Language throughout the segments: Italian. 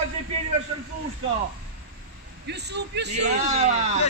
Alza i piedi verso il fusto. Più su, più su. Brava.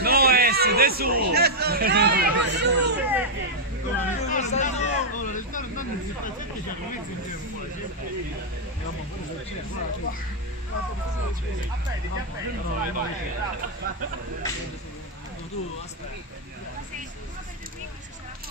No, S, de su. Bravo, più su.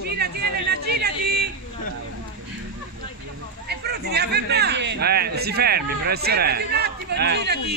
Girati, Elena, girati. E però ti devi fermare. Eh, si fermi, professore. Fermati un attimo, Eh. girati.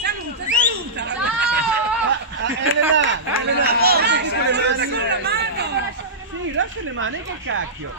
Saluta, saluta. Ah, Elena, Elena, con le mani. con la mano. Sì, lascia le mani, che cacchio.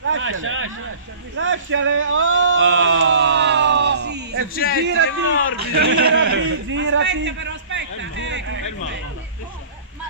Lasciale. Lasciale. Oh! Oh. Sì. E girati. Girati, girati. Aspetta però, aspetta. Ecco.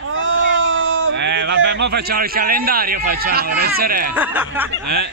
Oh! Mo facciamo il calendario, facciamo, professore. Eh.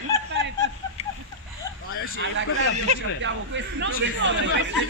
Non ci muove, questi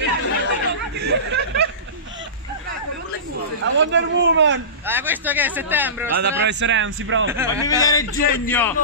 La Wonder Woman. Ah, questo che è settembre? Vada, professore, non si preoccupi. Fammi vedere giugno.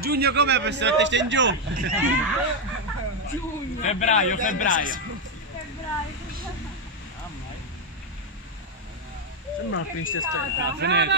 Giugno come per la testa in giù? Febbraio, febbraio. Sembra una princessa. No, finite,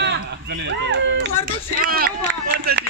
finite. Guarda sì, guardaci.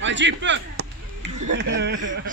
Vai Jeep!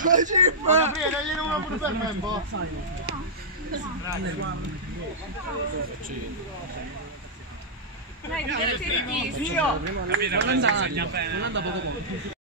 Vai Jeep. Gabriele, dagliene una pure per me un po'. Dai, divertiti. Io. Capito? Non anda bene.